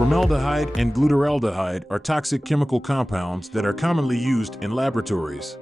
Formaldehyde and glutaraldehyde are toxic chemical compounds that are commonly used in laboratories.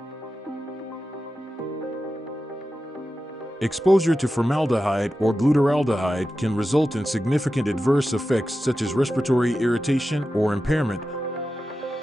Exposure to formaldehyde or glutaraldehyde can result in significant adverse effects such as respiratory irritation or impairment,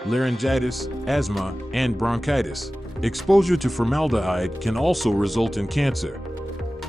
laryngitis, asthma, and bronchitis. Exposure to formaldehyde can also result in cancer.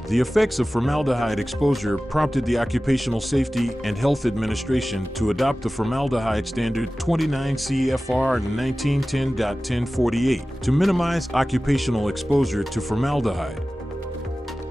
The effects of formaldehyde exposure prompted the Occupational Safety and Health Administration to adopt the Formaldehyde Standard 29 CFR 1910.1048 to minimize occupational exposure to formaldehyde.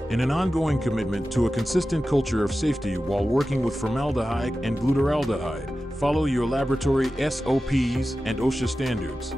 In an ongoing commitment to a consistent culture of safety while working with formaldehyde and glutaraldehyde, follow your laboratory SOPs and OSHA standards.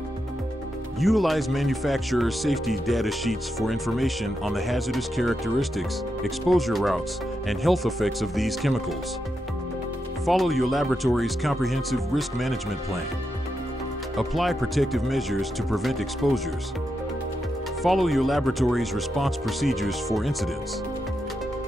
Utilize manufacturer safety data sheets for information on the hazardous characteristics, exposure routes, and health effects of these chemicals. Follow your laboratory's comprehensive risk management plan. Apply protective measures to prevent exposures. Follow your laboratory's response procedures for incidents.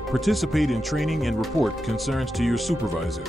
Participate in training and report concerns to your supervisor.